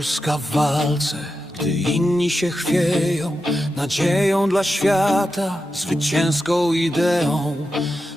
Polska w walce, gdy inni się chwieją, nadzieją dla świata, zwycięską ideą.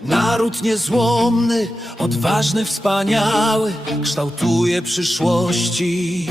Naród niezłomny, odważny, wspaniały, kształtuje przyszłości,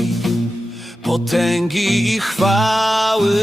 potęgi i chwały.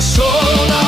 Zgaszona.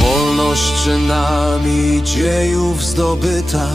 Wolność czynami dziejów zdobyta.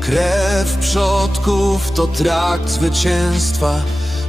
Krew przodków to trakt zwycięstwa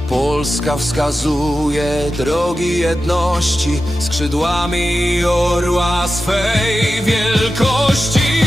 Polska wskazuje drogi jedności Skrzydłami orła swej wielkości.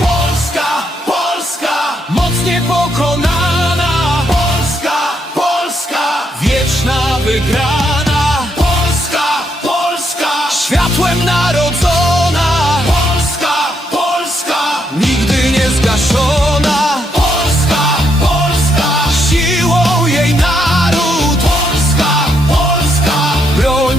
Polska, Polska, mocnie pokonana. Polska, Polska, wieczna wygrana